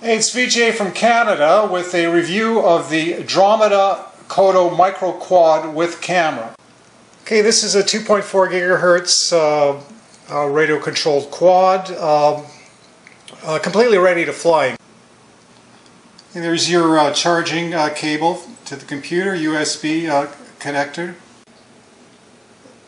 Hey, it's VJ from Canada with a review of the Dromida Kodo Micro Quad with camera. Okay, this is a 2.4 gigahertz uh, uh, radio controlled quad, um, uh, completely ready to fly. And there's your uh, charging uh, cable to the computer, USB uh, connector.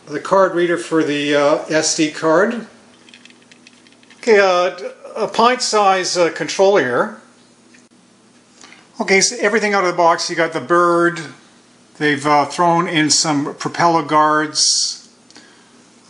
The card reader for the SD card. Okay, a pint size uh, controller here. Okay, so everything out of the box, you got the bird, they've uh, thrown in some propeller guards,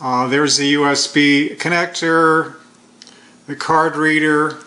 uh, there's the USB connector, the card reader,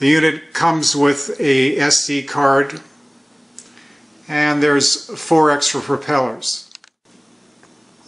the unit comes with a SD card, and there's four extra propellers.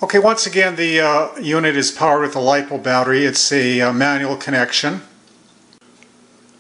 Okay, once again the uh, unit is powered with a LiPo battery. It's a uh, manual connection.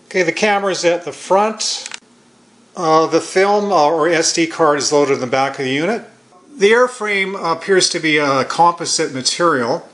Okay, the camera is at the front. Uh, the film uh, or SD card is loaded in the back of the unit. The airframe appears to be a composite material,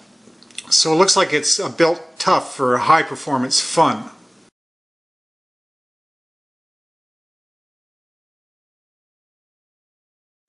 so it looks like it's uh, built tough for high performance fun.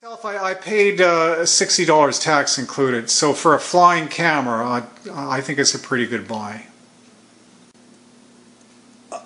I paid uh, $60 tax included, so for a flying camera, I, I think it's a pretty good buy.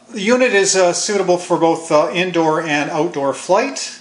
The unit is uh, suitable for both uh, indoor and outdoor flight.